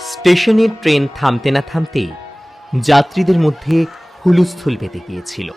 স্টেশনে ট্রেন থামতে না থামতেই যাত্রীদের মধ্যে হুলুস্থুল পেতে গিয়েছিল।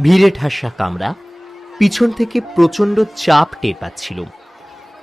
ভিড়ে ঠাসা কামরা, পিছন থেকে প্রচণ্ড চাপ টের পাচ্ছিলুম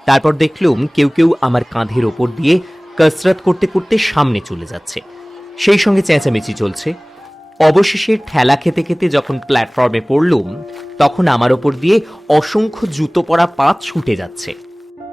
তারপর দেখলুম কেউ কেউ আমার কাঁধের ওপর দিয়ে কসরত করতে করতে সামনে চলে যাচ্ছে। সেই সঙ্গে চেঁচামেচি চলছে। অবশেষে ঠেলা খেতে খেতে যখন প্ল্যাটফর্মে পড়লুম, তখন আমার ওপর দিয়ে অসংখ্য জুতো পরা পা ছুটে যাচ্ছে।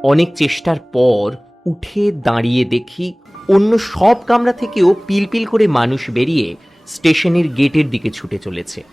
অনেক চেষ্টার পর উঠে দাঁড়িয়ে দেখি অন্য সব কামরা থেকেও পিলপিল করে মানুষ বেরিয়ে স্টেশনের গেটের দিকে ছুটে চলেছে।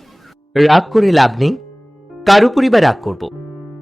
রাগ করে লাভ নেই। কার উপরই বা রাগ করব।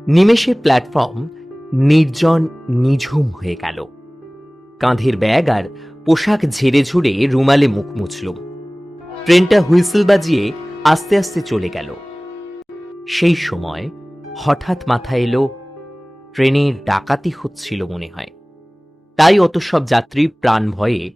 নিমেষে প্ল্যাটফর্ম নির্জন, নিঝুম হয়ে গেল। কাঁধের ব্যাগ আর পোশাক ঝেড়ে ঝুড়ে রুমালে মুখ মুছলুম ট্রেনটা হুইসেল বাজিয়ে আস্তে আস্তে চলে গেল। সেই সময় হঠাৎ মাথায় এলো ট্রেনে ডাকাতি হচ্ছিল মনে হয়। তাই অত সব যাত্রী প্রাণ ভয়ে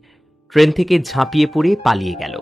ট্রেন থেকে ঝাঁপিয়ে পড়ে পালিয়ে গেল।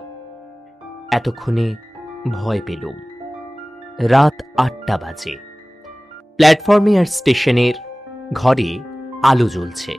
এতক্ষণে ভয় পেলুম। রাত আটটা বাজে। প্ল্যাটফর্মে আর স্টেশনের ঘরে আলো জ্বলছে।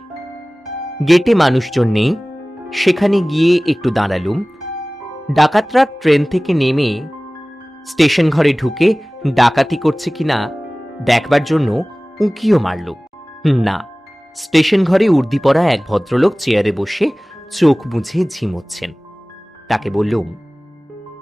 গেটে মানুষজন নেই। সেখানে গিয়ে একটু দাঁড়ালুম। ডাকাতরা ট্রেন থেকে নেমে স্টেশন ঘরে ঢুকে ডাকাতি করছে কিনা দেখবার জন্য উঁকিও মারল না স্টেশন ঘরে উর্দি পরা এক ভদ্রলোক চেয়ারে বসে চোখ মুছে ঝিমোচ্ছেন। তাকে বললুম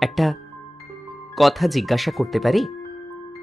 একটা কথা জিজ্ঞাসা করতে পারি?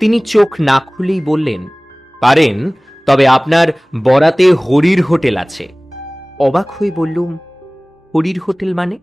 তিনি চোখ না খুলেই বললেন, পারেন, তবে আপনার বরাতে হরির হোটেল আছে। অবাক হয়ে বললুম হরির হোটেল মানে?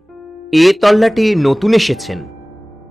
এ তল্লাটে নতুন এসেছেন।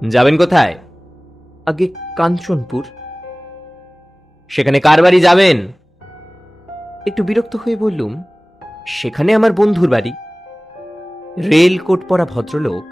যাবেন কোথায়? আগে কাঞ্চনপুর। সেখানে কার বাড়ি যাবেন? একটু বিরক্ত হয়ে বললুম সেখানে আমার বন্ধুর বাড়ি। রেল কোট পরা ভদ্রলোক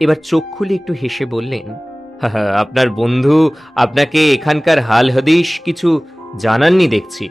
এবার চোখ খুলে একটু হেসে বললেন "হা হা, আপনার বন্ধু আপনাকে এখানকার হাল হদিস কিছু জানাননি দেখছি।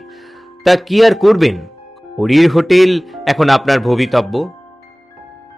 তা কি আর করবেন? হরির হোটেল এখন আপনার ভবিতব্য?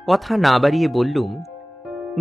কথা না বাড়িয়ে বললুম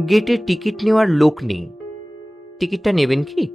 গেটে টিকিট নেওয়ার লোক নেই। টিকিটটা নেবেন কি?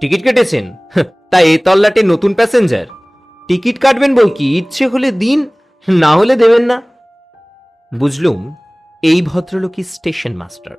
টিকিট কেটেছেন? হাহ, তা এ তল্লাটে নতুন প্যাসেঞ্জার। টিকিট কাটবেন বই কি? ইচ্ছে হলে দিন, না হলে দেবেন না। বুঝলুম, এই ভদ্রলোকই স্টেশন মাস্টার।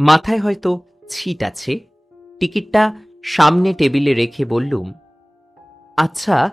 মাথায় হয়তো ছিট আছে। টিকিটটা সামনে টেবিলে রেখে বললুম আচ্ছা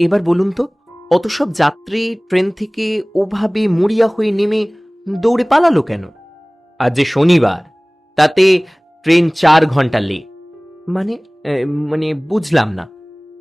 এবার বলুন তো, অত সব যাত্রী ট্রেন থেকে ওভাবে মরিয়া হয়ে নেমে দৌড়ে পালালো কেন? আজ যে শনিবার, তাতে ট্রেন চার ঘণ্টা লেট মানে মানে বুঝলাম না।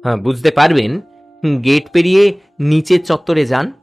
হ্যাঁ বুঝতে পারবেন গেট পেরিয়ে নিচের চত্বরে যান।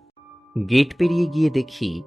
গেট পেরিয়ে গিয়ে দেখি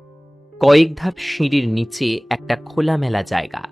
কয়েক ধাপ সিঁড়ির নিচে একটা খোলামেলা জায়গা।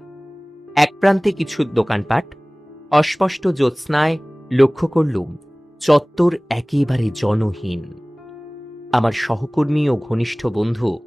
এক প্রান্তে কিছু দোকানপাট, অস্পষ্ট জ্যোৎস্নায় লক্ষ্য করলুম চত্বর একেবারে জনহীন। আমার সহকর্মী ও ঘনিষ্ঠ বন্ধু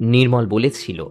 নির্মল বলেছিল,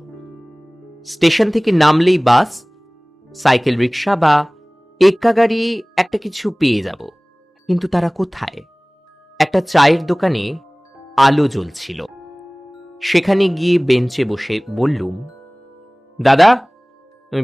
স্টেশন থেকে নামলেই বাস, সাইকেল রিক্সা বা এক্কা গাড়ি একটা কিছু পেয়ে যাব। কিন্তু তারা কোথায়? একটা চায়ের দোকানে আলো জ্বলছিল। সেখানে গিয়ে বেঞ্চে বসে বললুম, দাদা,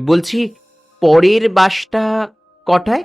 বলছি পরের বাসটা কটায়?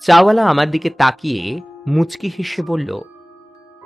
চাওয়ালা আমার দিকে তাকিয়ে মুচকি হেসে বলল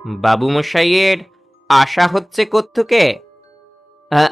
বাবু মশাইয়ের আশা হচ্ছে কোত্থেকে?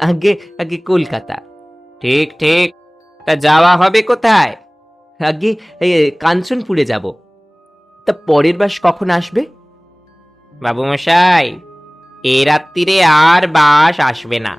আগে আগে কলকাতা। ঠিক ঠিক। তা যাওয়া হবে কোথায়? আগে কাঞ্চনপুরে যাব। তা পরের বাস কখন আসবে? বাবু মশাই এ রাত্রিরে আর বাস আসবে না।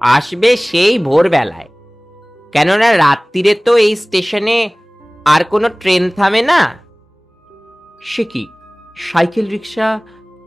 আসবে সেই ভোরবেলায়। কেননা রাত্রিরে তো এই স্টেশনে আর কোনো ট্রেন থামে না। সে কি সাইকেল রিক্সা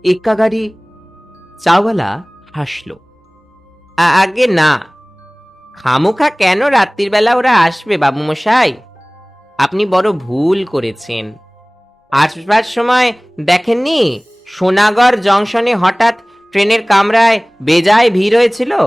একা গাড়ি? চাওয়ালা হাসল। আগে না। খামোখা কেন রাত্রির বেলা ওরা আসবে বাবু মশাই আপনি বড় ভুল করেছেন। আসবার সময় দেখেননি? সোনাগড় জংশনে হঠাৎ ট্রেনের কামরায় বেজায় ভিড় হয়েছিল?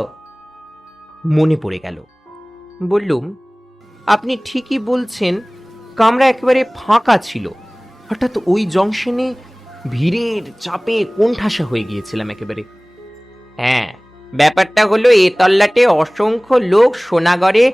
মনে পড়ে গেল। বললুম, আপনি ঠিকই বলছেন, কামরা একেবারে ফাঁকা ছিল। হঠাৎ ওই জংশনে ভিড়ের চাপে কোণঠাসা হয়ে গিয়েছিলাম একেবারে। হ্যাঁ ব্যাপারটা হলো এ তল্লাটে অসংখ্য লোক সোনাগড়ে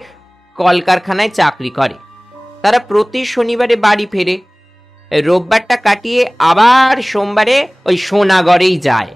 কলকারখানায় চাকরি করে। তারা প্রতি শনিবারে বাড়ি ফেরে। রোববারটা কাটিয়ে আবার সোমবারে ওই সোনাগড়েই যায়।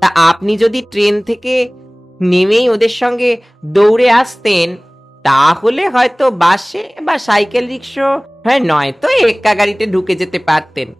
তা আপনি যদি ট্রেন থেকে নেমেই ওদের সঙ্গে দৌড়ে আসতেন, তাহলে হয়তো বাসে বা সাইকেল রিক্সা হ্যাঁ নয়তো এক্কা গাড়িতে ঢুকে যেতে পারতেন।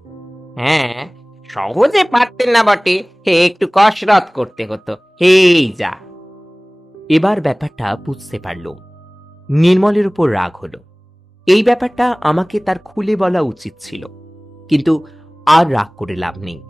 হ্যাঁ সহজে পারতেন না বটে, হে, একটু কসরত করতে হতো, হেই যা। এবার ব্যাপারটা বুঝতে পারলুম। নির্মলের উপর রাগ হলো। এই ব্যাপারটা আমাকে তার খুলে বলা উচিত ছিল। কিন্তু আর রাগ করে লাভ নেই।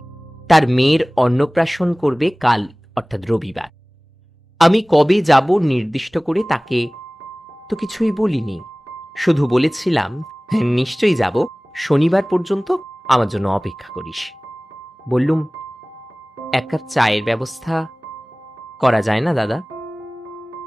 তার মেয়ের অন্নপ্রাশন করবে কাল, অর্থাৎ রবিবার। আমি কবে যাব নির্দিষ্ট করে তাকে তো কিছুই বলিনি। শুধু বলেছিলাম নিশ্চয়ই যাব। শনিবার পর্যন্ত আমার জন্য অপেক্ষা করিস। বললুম, এক কাপ চায়ের ব্যবস্থা করা যায় না, দাদা?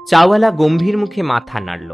চাওয়ালা গম্ভীর মুখে মাথা নাড়ল,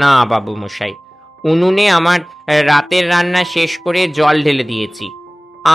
না বাবু মশাই উনুনে আমার রাতের রান্না শেষ করে জল ঢেলে দিয়েছি।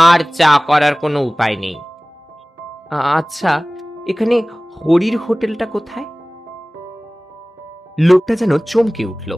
আর চা করার কোনো উপায় নেই। আচ্ছা এখানে হরির হোটেলটা কোথায়? লোকটা যেন চমকে উঠল।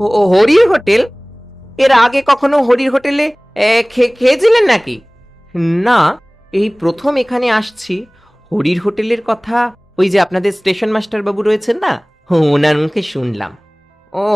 ও হরির হোটেল? এর আগে কখনো হরির হোটেলে খেয়েছিলেন নাকি? না এই প্রথম এখানে আসছি। হরির হোটেলের কথা ওই যে আপনাদের স্টেশন মাস্টার বাবু রয়েছেন না? ওনার মুখে শুনলাম। ও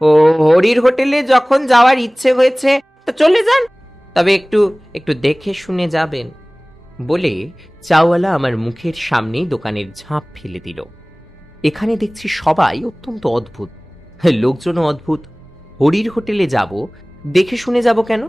ও হরির হোটেলে যখন যাওয়ার ইচ্ছে হয়েছে, তো চলে যান। তবে একটু একটু দেখে শুনে যাবেন বলে চাওয়ালা আমার মুখের সামনেই দোকানের ঝাঁপ ফেলে দিল। এখানে দেখছি সবাই অত্যন্ত অদ্ভুত। লোকজনও অদ্ভুত। হরির হোটেলে যাব, দেখে শুনে যাব কেন?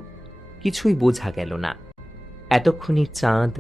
কিছুই বোঝা গেল না। এতক্ষণে চাঁদ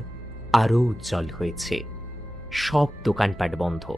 আরও উজ্জ্বল হয়েছে। সব দোকানপাট বন্ধ।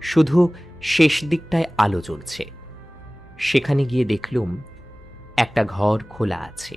শুধু শেষ দিকটায় আলো জ্বলছে। সেখানে গিয়ে দেখলুম একটা ঘর খোলা আছে।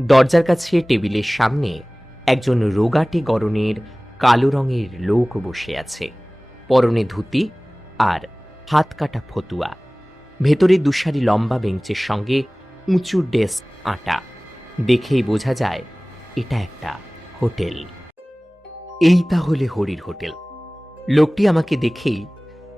দরজার কাছে টেবিলের সামনে একজন রোগাটে গরনের কালো রঙের লোক বসে আছে। পরনে ধুতি আর হাত কাটা ফতুয়া। ভেতরে দুসারি লম্বা বেঞ্চের সঙ্গে উঁচু ডেস্ক আটা। দেখেই বোঝা যায় এটা একটা হোটেল। এই তাহলে হরির হোটেল। লোকটি আমাকে দেখেই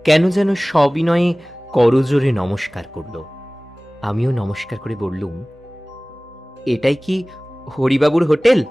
কেন যেন সবিনয়ে করজোরে নমস্কার করল। আমিও নমস্কার করে বললুম এটাই কি হরিবাবুর হোটেল?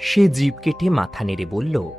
সে জিভ কেটে মাথা নেড়ে বলল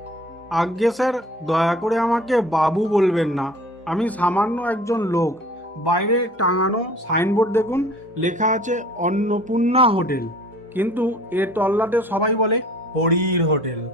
আজ্ঞে স্যার দয়া করে আমাকে বাবু বলবেন না। আমি সামান্য একজন লোক। বাইরে টাঙানো সাইনবোর্ড দেখুন লেখা আছে অন্নপূর্ণা হোটেল। কিন্তু এ তল্লাটে সবাই বলে হরির হোটেল।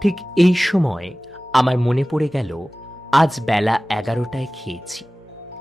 ঠিক এই সময় আমার মনে পড়ে গেল আজ বেলা এগারোটায় খেয়েছি।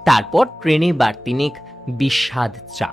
তারপর ট্রেনে বার্তিনেক বিস্বাদ চা।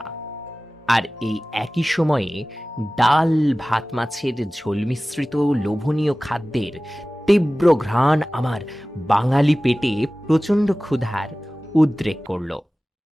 আর এই একই সময়ে ডাল, ভাত মাছের ঝোল মিশ্রিত লোভনীয় খাদ্যের তীব্র ঘ্রাণ আমার বাঙালি পেটে প্রচণ্ড ক্ষুধার উদ্রেক করল।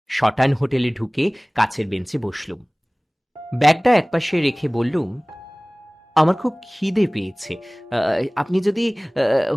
শটান হোটেলে ঢুকে কাছের বেঞ্চে বসলুম। ব্যাগটা একপাশে রেখে বললুম আমার খুব খিদে পেয়েছে। আপনি যদি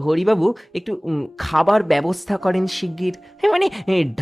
হরিবাবু একটু খাবার ব্যবস্থা করেন শিগগির। হ্যাঁ, মানে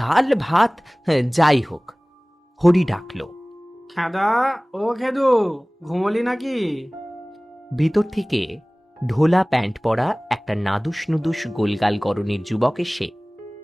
ডাল ভাত হ্যাঁ, যাই হোক। হরি ডাকলো। খেদা ও খেদু ঘুমলি নাকি? ভিতর থেকে ঢোলা প্যান্ট পরা একটা নাদুস নুদুস গোলগাল গরনের যুবক এসে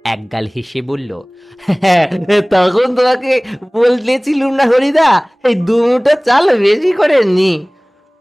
একগাল হেসে বলল হ্যাঁ, তখন তোমাকে বলতেছিলুম না হরিদা এই দুমুটো চাল বেশি করে নি।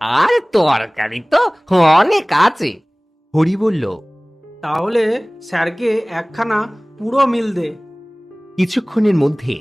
আর তরকারি তো অনেক আছে। হরি বলল তাহলে স্যারকে একখানা পুরো মিল দে। কিছুক্ষণের মধ্যে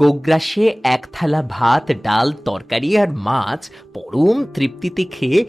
গোগ্রাসে এক থালা ভাত ডাল তরকারি আর মাছ পরম তৃপ্তিতে খেয়ে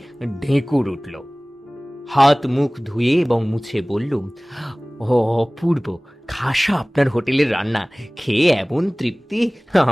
ঢেকুর উঠল। হাত মুখ ধুয়ে এবং মুছে বললুম ও অপূর্ব খাসা আপনার হোটেলের রান্না। খেয়ে এমন তৃপ্তি?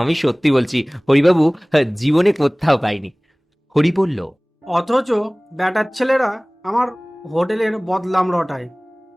আমি সত্যি বলছি হরিবাবু জীবনে কোথাও পাইনি। হরি বলল অথচ ব্যাটার ছেলেরা আমার হোটেলের বদলাম রটায়।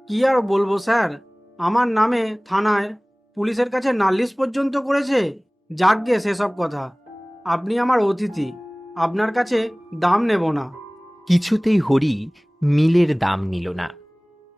কি আর বলব স্যার? আমার নামে থানায় পুলিশের কাছে নালিশ পর্যন্ত করেছে? যাকগে সেসব কথা। আপনি আমার অতিথি। আপনার কাছে দাম নেব না। কিছুতেই হরি মিলের দাম নিল না।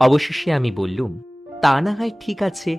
অবশেষে আমি বললুম, তা না হয় ঠিক আছে।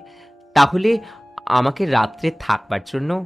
তাহলে আমাকে রাত্রে থাকবার জন্য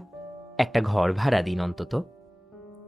একটা ঘর ভাড়া দিন অন্তত।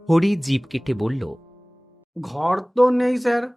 হরি জিভ কেটে বলল ঘর তো নেই স্যার।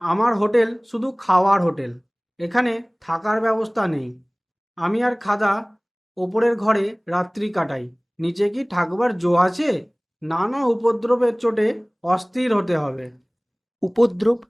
আমার হোটেল শুধু খাওয়ার হোটেল। এখানে থাকার ব্যবস্থা নেই। আমি আর খাদা ওপরের ঘরে রাত্রি কাটাই। নিচে কি থাকবার জো আছে? নানা উপদ্রবের চোটে অস্থির হতে হবে। উপদ্রব?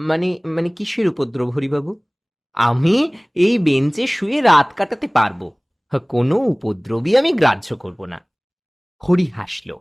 মানে মানে কিসের উপদ্রব হরিবাবু? আমি এই বেঞ্চে শুয়ে রাত কাটাতে পারব। কোনো উপদ্রবই আমি গ্রাহ্য করব না। হরি হাসল।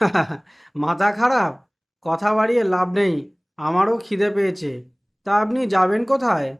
মাথা খারাপ? কথা বাড়িয়ে লাভ নেই আমারও খিদে পেয়েছে। তা আপনি যাবেন কোথায়?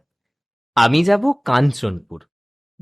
আমি যাব কাঞ্চনপুর।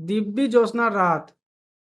দিব্যি জ্যোৎস্নার রাত।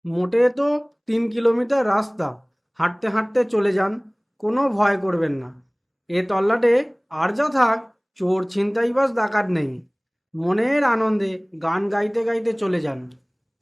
মোটে তো তিন কিলোমিটার রাস্তা। হাঁটতে হাঁটতে চলে যান কোনো ভয় করবেন না। এ তল্লাটে আর যা থাক চোর ছিনতাই ছিনতাইবাজ ডাকাত নেই। মনের আনন্দে গান গাইতে গাইতে চলে যান।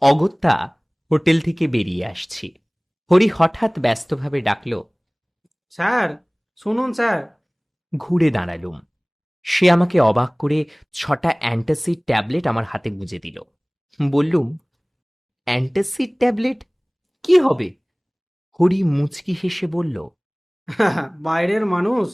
অগত্যা হোটেল থেকে বেরিয়ে আসছি। হরি হঠাৎ ব্যস্তভাবে ডাকল স্যার শুনুন স্যার। ঘুরে দাঁড়ালুম। সে আমাকে অবাক করে ছটা অ্যান্টাসিড ট্যাবলেট আমার হাতে গুঁজে দিল। বললুম অ্যান্টাসিড ট্যাবলেট? কি হবে? হরি মুচকি হেসে বলল বাইরের মানুষ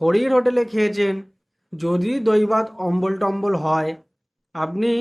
হরির হোটেলে খেয়েছেন। যদি দৈবাত অম্বল টম্বল হয় আপনি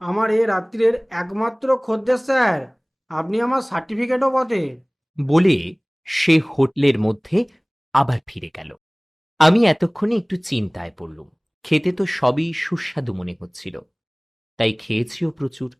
আমার এ রাত্রির একমাত্র খদ্দের স্যার। আপনি আমার সার্টিফিকেটও বটে। বলে সে হোটেলের মধ্যে আবার ফিরে গেল। আমি এতক্ষণে একটু চিন্তায় পড়লুম। খেতে তো সবই সুস্বাদু মনে হচ্ছিল। তাই খেয়েছিও প্রচুর।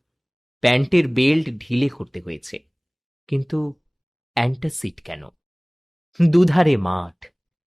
প্যান্টের বেল্ট ঢিলে করতে হয়েছে। কিন্তু অ্যান্টাসিড কেন? দুধারে মাঠ।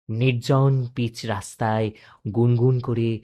নির্জন পিচ রাস্তায় গুনগুন করে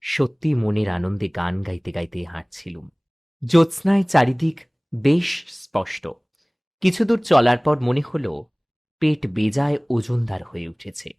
সত্যি মনের আনন্দে গান গাইতে গাইতে হাঁটছিলুম। জ্যোৎস্নায় চারিদিক বেশ স্পষ্ট। কিছু দূর চলার পর মনে হলো পেট বেজায় ওজনদার হয়ে উঠেছে।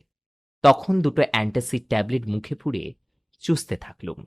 তখন দুটো অ্যান্টাসিড ট্যাবলেট মুখে পুড়ে চুষতে থাকলুম।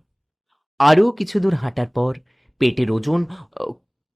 আরও কিছু দূর হাঁটার পর পেটের ওজন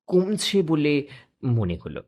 কমছে বলে মনে হলো।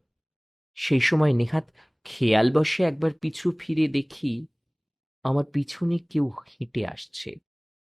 সেই সময় নেহাত খেয়াল বসে একবার পিছু ফিরে দেখি আমার পিছনে কেউ হেঁটে আসছে।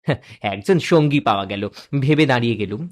হ্যাঁ, একজন সঙ্গী পাওয়া গেল ভেবে দাঁড়িয়ে গেলুম।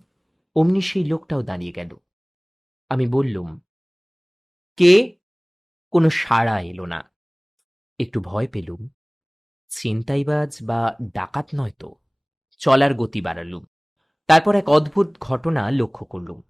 অমনি সেই লোকটাও দাঁড়িয়ে গেল। আমি বললুম কে? কোনো সাড়া এলো না। একটু ভয় পেলুম। ছিনতাইবাজ বা ডাকাত নয় তো, চলার গতি বাড়ালুম। তারপর এক অদ্ভুত ঘটনা লক্ষ্য করলুম।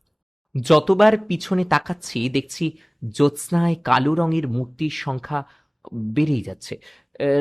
যতবার পিছনে তাকাচ্ছি, দেখছি জ্যোৎস্নায় কালো রঙের মূর্তির সংখ্যা বেড়েই যাচ্ছে।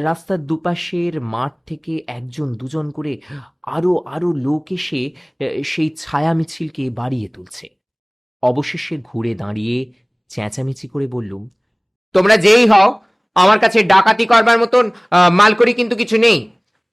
রাস্তার দুপাশের মাঠ থেকে একজন, দুজন করে আরও আরও লোক এসে সেই ছায়া মিছিলকে বাড়িয়ে তুলছে। অবশেষে ঘুরে দাঁড়িয়ে চেঁচামেচি করে বললুম তোমরা যেই হও, আমার কাছে ডাকাতি করবার মতন মালকড়ি কিন্তু কিছু নেই।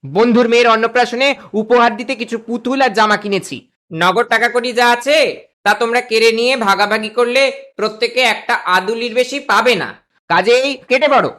বন্ধুর মেয়ের অন্নপ্রাশনে উপহার দিতে কিছু পুতুল আর জামা কিনেছি। নগদ টাকা করি যা আছে, তা তোমরা কেড়ে নিয়ে ভাগাভাগি করলে প্রত্যেকে একটা আদুলির বেশি পাবে না। কাজেই কেটে পড়ো।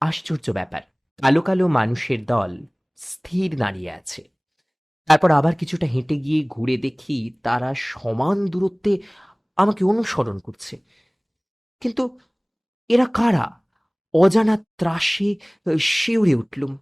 আশ্চর্য ব্যাপার। কালো কালো মানুষের দল স্থির দাঁড়িয়ে আছে। তারপর আবার কিছুটা হেঁটে গিয়ে ঘুরে দেখি তারা সমান দূরত্বে আমাকে অনুসরণ করছে। কিন্তু এরা কারা? অজানা ত্রাসে শিউরে উঠলুম।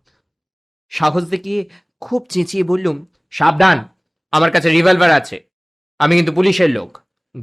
সাহস দেখিয়ে খুব চেঁচিয়ে বললুম, সাবধান, আমার কাছে রিভলভার আছে। আমি কিন্তু পুলিশের লোক।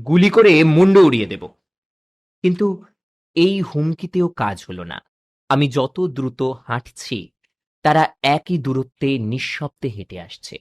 গুলি করে মুন্ডু উড়িয়ে দেব। কিন্তু এই হুমকিতেও কাজ হলো না। আমি যত দ্রুত হাঁটছি, তারা একই দূরত্বে নিঃশব্দে হেঁটে আসছে।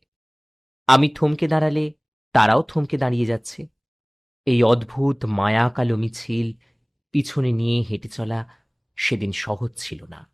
আমি থমকে দাঁড়ালে তারাও থমকে দাঁড়িয়ে যাচ্ছে। এই অদ্ভুত মায়াকালো মিছিল পিছনে নিয়ে হেঁটে চলা সেদিন সহজ ছিল না।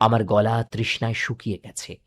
আমার গলা তৃষ্ণায় শুকিয়ে গেছে।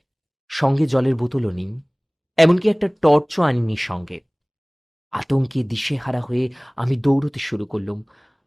সঙ্গে জলের বোতলও নেই। এমনকি একটা টর্চও আনিনি সঙ্গে। আতঙ্কে দিশেহারা হয়ে আমি দৌড়তে শুরু করলুম।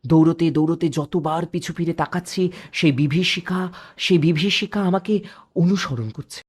দৌড়তে দৌড়তে যতবার পিছু ফিরে তাকাচ্ছি, সেই বিভীষিকা সেই বিভীষিকা আমাকে অনুসরণ করছে।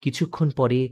কিছুক্ষণ পরে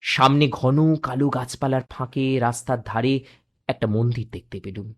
সামনে ঘন কালো গাছপালার ফাঁকে রাস্তার ধারে একটা মন্দির দেখতে পেলুম।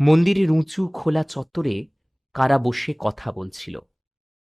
মন্দিরের উঁচু খোলা চত্বরে কারা বসে কথা বলছিল।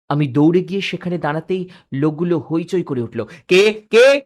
আমি দৌড়ে গিয়ে সেখানে দাঁড়াতেই লোকগুলো হইচই করে উঠল কে? কে?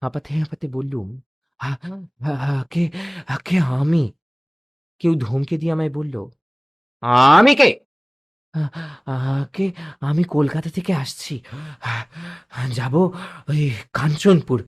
হাঁপাতে হাঁপাতে বললুম "হা, হা, হা, কে? কে আমি? কেউ ধমকে দিয়ে আমায় বলল আমি কে? "আ- আগে আমি কলকাতা থেকে আসছি। যাব ওই কাঞ্চনপুর।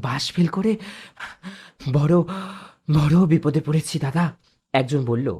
বাস ফেল করে বড় বড় বিপদে পড়েছি দাদা। একজন বলল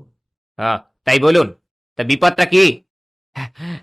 হ্যাঁ, তাই বলুন। তা বিপদটা কি?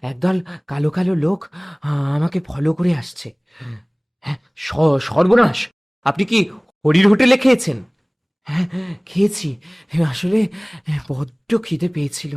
একদল কালো কালো লোক আমাকে ফলো করে আসছে। হ্যাঁ, সর্বনাশ। আপনি কি হরির হোটেলে খেয়েছেন? হ্যাঁ খেয়েছি। আসলে বড্ড খিদে পেয়েছিল।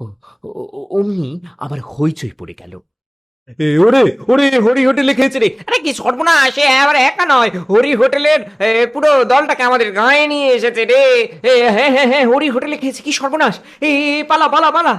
ও ও- ও- অমনি আবার হইচই পড়ে গেল। এ, ওরে ওরে হরি হোটেলে খেয়েছে রে। আরে কি সর্বনাশ এ আবার একা নয়। হরি হোটেলের পুরো দলটাকে আমাদের গায়ে নিয়ে এসেছে রে। হ্যাঁ হ্যাঁ হ্যাঁ হরি হোটেলে খেয়েছে কি সর্বনাশ। এ এ, পালা পালা পালা।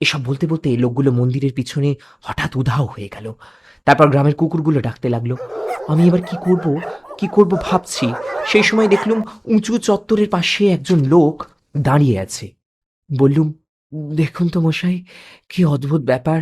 এসব বলতে বলতে লোকগুলো মন্দিরের পিছনে হঠাৎ উধাও হয়ে গেল। তারপর গ্রামের কুকুরগুলো ডাকতে লাগল। আমি এবার কি করব কি করব ভাবছি। সেই সময় দেখলুম উঁচু চত্বরের পাশে একজন লোক দাঁড়িয়ে আছে। বললুম দেখুন তো মশাই কি অদ্ভুত ব্যাপার।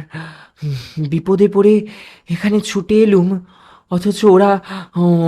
বিপদে পড়ে এখানে ছুটে এলুম অথচ ওরা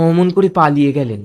অমন করে পালিয়ে গেলেন।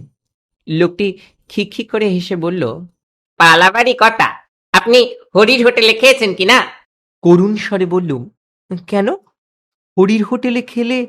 লোকটি খিকখিক করে হেসে বলল পালাবাড়ি কটা আপনি হরির হোটেলে খেয়েছেন কি না? করুণ স্বরে বললুম কেন? হরির হোটেলে খেলে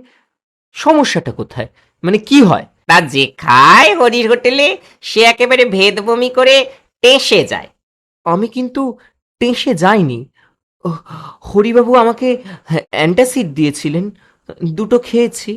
সমস্যাটা কোথায়? মানে কি হয়? তা যে খায় হরির হোটেলে সে একেবারে ভেদ বমি করে টেসে যায়। আমি কিন্তু টেসে যাইনি। হরিবাবু আমাকে অ্যান্টাসিড দিয়েছিলেন। দুটো খেয়েছি।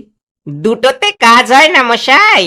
দুটোতে কাজ হয় না মশাই।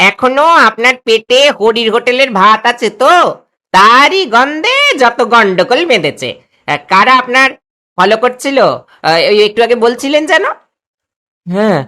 এখনও আপনার পেটে হরির হোটেলের ভাত আছে তো? তারই গন্ধে যত গন্ডগোল বেঁধেছে। কারা আপনার ফলো করছিল? একটু আগে বলছিলেন যেন? হ্যাঁ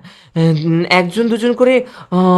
একজন দুজন করে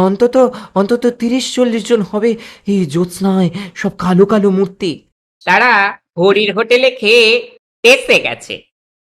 অন্তত অন্তত তিরিশ চল্লিশ জন হবে এই জ্যোৎস্নায় সব কালো কালো মূর্তি। তারা হরির হোটেলে খেয়ে টেসে গেছে।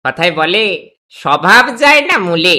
কথায় বলে, স্বভাব যায় না মূলে।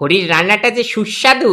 হরির রান্নাটা যে সুস্বাদু,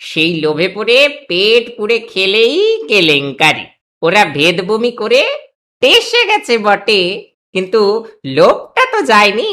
সেই লোভে পড়ে পেট পুড়ে খেলেই কেলেঙ্কারি। ওরা ভেদ বমি করে টেসে গেছে বটে, কিন্তু লোভটা তো যায়নি।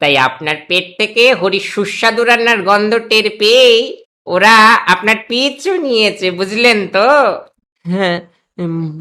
তাই আপনার পেট থেকে হরির সুস্বাদু রান্নার গন্ধ টের পেয়েই ওরা আপনার পিছু নিয়েছে, বুঝলেন তো? হ্যাঁ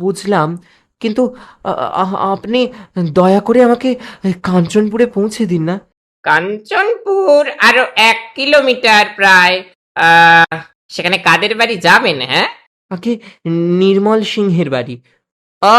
বুঝলাম। কিন্তু আপনি দয়া করে আমাকে কাঞ্চনপুরে পৌঁছে দিন না। কাঞ্চনপুর আরও এক কিলোমিটার প্রায়। সেখানে কাদের বাড়ি যাবেন হ্যাঁ? আগে নির্মল সিংহের বাড়ি। ও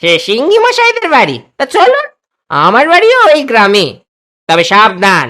সে সিঙ্গি মশাইদের বাড়ি। তা চলুন আমার বাড়িও ওই গ্রামে। তবে সাবধান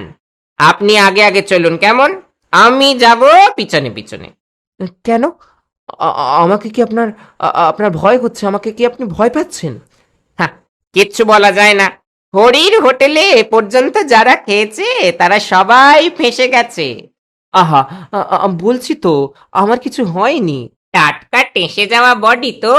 আপনি আগে আগে চলুন কেমন? আমি যাব পিছনে পিছনে। কেন? আমাকে কি আপনার আপনার ভয় হচ্ছে? আমাকে কি আপনি ভয় পাচ্ছেন? হ্যাঁ কিচ্ছু বলা যায় না। হরির হোটেলে এ পর্যন্ত যারা খেয়েছে তারা সবাই ফেসে গেছে। আহা বলছি তো আমার কিছু হয়নি। টাটকা টেসে যাওয়া বডি তো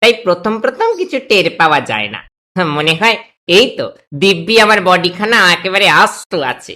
তাই প্রথম প্রথম কিছু টের পাওয়া যায় না। মনে হয় এই তো দিব্যি আমার বডিখানা একেবারে আস্ত আছে।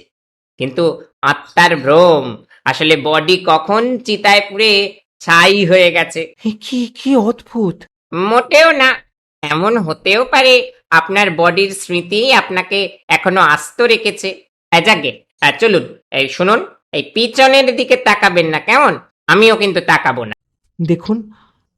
কিন্তু আত্মার ভ্রম আসলে বডি কখন চিতায় পুড়ে ছাই হয়ে গেছে। এ কি কি অদ্ভুত। মোটেও না। এমন হতেও পারে আপনার বডির স্মৃতি আপনাকে এখনও আস্ত রেখেছে। আহ, যাকগে চলুন এই শুনুন এই পিছনের দিকে তাকাবেন না কেমন? আমিও কিন্তু তাকাবো না। দেখুন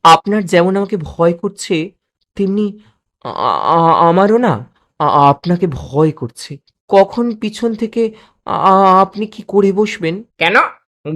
আপনার যেমন আমাকে ভয় করছে তেমনি আ- আ- আমারও না আ- আপনাকে ভয় করছে। কখন পিছন থেকে আ- আপনি কি করে বসবেন? কেন?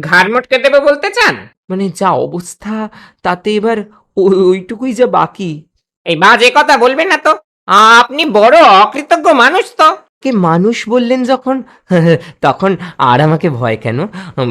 ঘাড় মটকে দেবে বলতে চান? মানে যা অবস্থা তাতে এবার ওই- ওইটুকুই যা বাকি। এই বাজে কথা বলবেন না তো? আপনি বড় অকৃতজ্ঞ মানুষ তো। কে মানুষ বললেন যখন? তখন আর আমাকে ভয় কেন?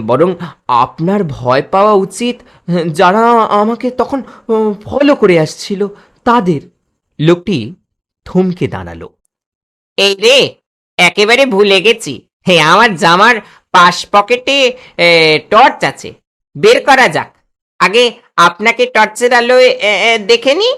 বরং আপনার ভয় পাওয়া উচিত যারা আমাকে তখন ফলো করে আসছিল তাদের। লোকটি থমকে দাঁড়াল। এই রে একেবারে ভুলে গেছি। হে আমার জামার পাশ পকেটে টর্চ আছে। বের করা যাক। আগে আপনাকে টর্চের আলোয় দেখে নি।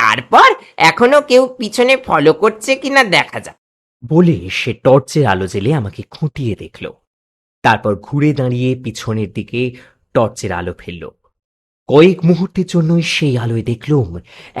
তারপর এখনও কেউ পিছনে ফলো করছে কিনা দেখা যাক। বলে সে টর্চের আলো জেলে আমাকে খুঁটিয়ে দেখল। তারপর ঘুরে দাঁড়িয়ে পিছনের দিকে টর্চের আলো ফেলল। কয়েক মুহূর্তের জন্যই সেই আলোয় দেখলুম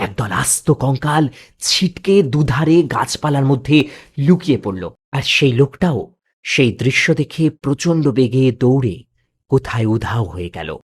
একদল আস্ত কঙ্কাল ছিটকে দুধারে গাছপালার মধ্যে লুকিয়ে পড়ল। আর সেই লোকটাও সেই দৃশ্য দেখে প্রচণ্ড বেগে দৌড়ে কোথায় উধাও হয়ে গেল।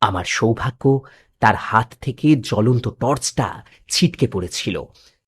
আমার সৌভাগ্য, তার হাত থেকে জ্বলন্ত টর্চটা ছিটকে পড়েছিল।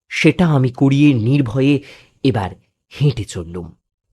সেটা আমি কুড়িয়ে নির্ভয়ে এবার হেঁটে চললুম।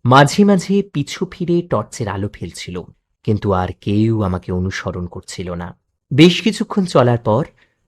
মাঝে মাঝে পিছু ফিরে টর্চের আলো ফেলছিল, কিন্তু আর কেউ আমাকে অনুসরণ করছিল না। বেশ কিছুক্ষণ চলার পর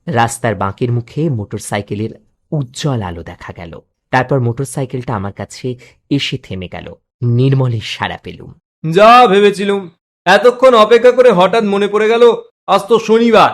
রাস্তার বাঁকের মুখে মোটরসাইকেলের উজ্জ্বল আলো দেখা গেল। তারপর মোটরসাইকেলটা আমার কাছে এসে থেমে গেল। নির্মলের সাড়া পেলুম। যা ভেবেছিলুম। এতক্ষণ অপেক্ষা করে হঠাৎ মনে পড়ে গেল আজ তো শনিবার।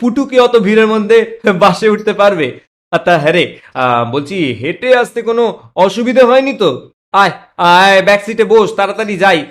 পুটু কি অত ভিড়ের মধ্যে বাসে উঠতে পারবে? তা হ্যাঁ রে আহ, বলছি হেঁটে আসতে কোনো অসুবিধে হয়নি তো? আয় আয় ব্যাক সিটে বস তাড়াতাড়ি যাই।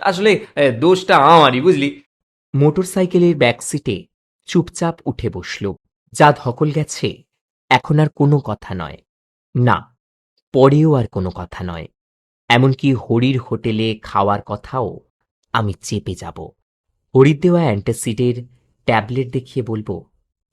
আসলে দোষটা আমারই বুঝলি? মোটরসাইকেলের ব্যাক সিটে চুপচাপ উঠে বসল। যা ধকল গেছে এখন আর কোনো কথা নয়। না পরেও আর কোনো কথা নয়। এমনকি হরির হোটেলে খাওয়ার কথাও আমি চেপে যাব। হরির দেওয়া অ্যান্টাসিডের ট্যাবলেট দেখিয়ে বলব,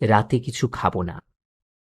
রাতে কিছু খাব না।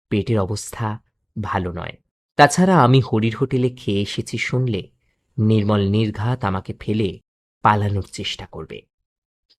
পেটের অবস্থা ভালো নয়। তাছাড়া আমি হরির হোটেলে খেয়ে এসেছি শুনলে নির্মল নির্ঘাত আমাকে ফেলে পালানোর চেষ্টা করবে।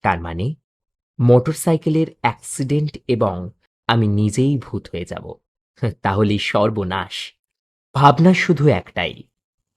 তার মানে মোটরসাইকেলের অ্যাক্সিডেন্ট এবং আমি নিজেই ভূত হয়ে যাব। তাহলেই সর্বনাশ। ভাবনা শুধু একটাই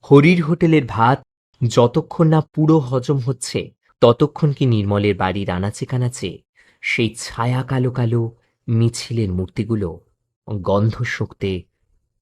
হরির হোটেলের ভাত যতক্ষণ না পুরো হজম হচ্ছে, ততক্ষণ কি নির্মলের বাড়ির আনাচে কানাচে সেই ছায়া কালো কালো মিছিলের মূর্তিগুলো গন্ধ শুঁকতে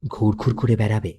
ঘুরঘুর করে বেড়াবে?